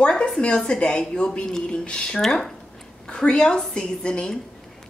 For this meal today, you'll be needing shrimp, Creole seasoning,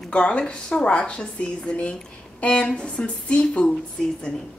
garlic sriracha seasoning, and some seafood seasoning.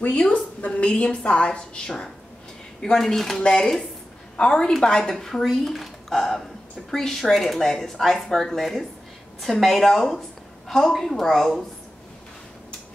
We use the medium-sized shrimp. You're going to need lettuce. I already buy the pre um, the pre-shredded lettuce, iceberg lettuce, tomatoes, hoagie rolls,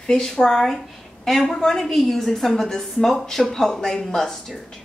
fish fry, and we're going to be using some of the smoked chipotle mustard.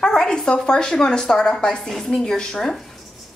Alrighty, so first you're going to start off by seasoning your shrimp.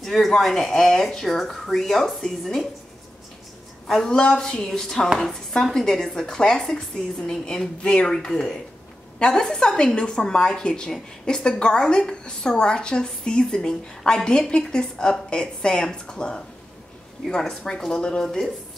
You're going to add your Creole seasoning. I love to use Tony's. Something that is a classic seasoning and very good. Now this is something new from my kitchen. It's the garlic sriracha seasoning. I did pick this up at Sam's Club. You're going to sprinkle a little of this.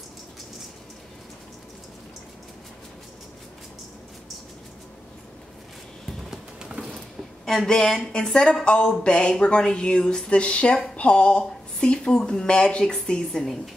And then instead of Old Bay, we're going to use the Chef Paul Seafood Magic Seasoning.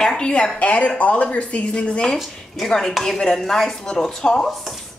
After you have added all of your seasonings in, you're going to give it a nice little toss.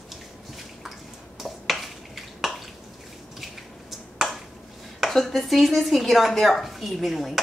So that the seasonings can get on there evenly.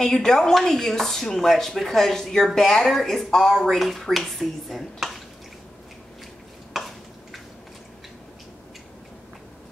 And you don't want to use too much because your batter is already pre-seasoned.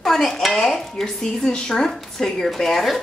You're going to add your seasoned shrimp to your batter.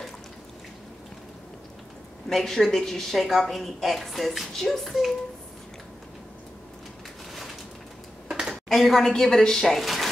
Make sure that you shake off any excess juices. And you're going to give it a shake.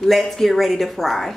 Let's get ready to fry.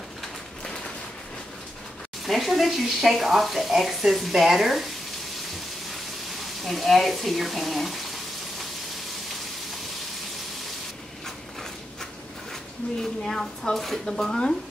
Make sure that you shake off the excess batter and add it to your pan. We've now toasted the buns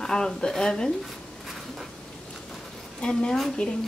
out of the oven and now getting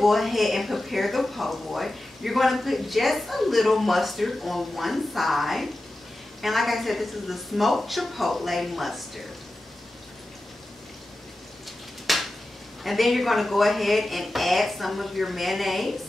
go ahead and prepare the po' boy. You're going to put just a little mustard on one side. And like I said, this is the smoked chipotle mustard. And then you're going to go ahead and add some of your mayonnaise.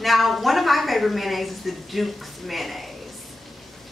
Now, one of my favorite mayonnaise is the Duke's mayonnaise.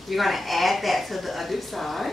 You're going to add that to the other side.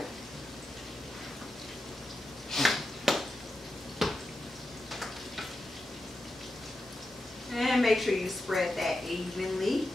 And make sure you spread that evenly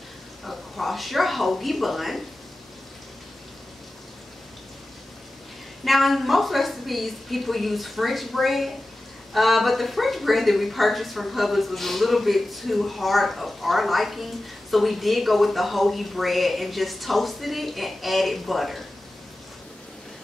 across your hoagie bun. Now in most recipes, people use French bread. Uh, but the French bread that we purchased from Publix was a little bit too hard of our liking. So we did go with the hoagie bread and just toasted it and added butter.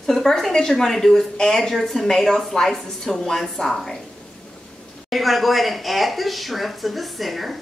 So the first thing that you're going to do is add your tomato slices to one side. You're going to go ahead and add the shrimp to the center.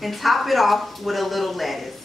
And top it off with a little lettuce.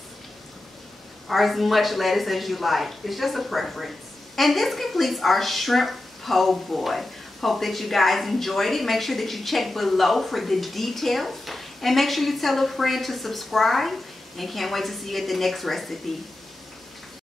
Or as much lettuce as you like. It's just a preference. And this completes our shrimp po' boy. Hope that you guys enjoyed it. Make sure that you check below for the details. And make sure you tell a friend to subscribe. And can't wait to see you at the next recipe.